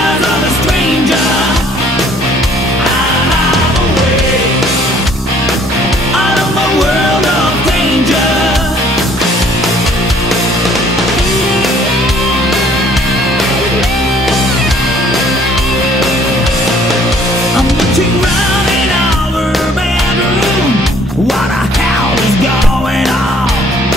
eyes of a stranger.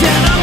down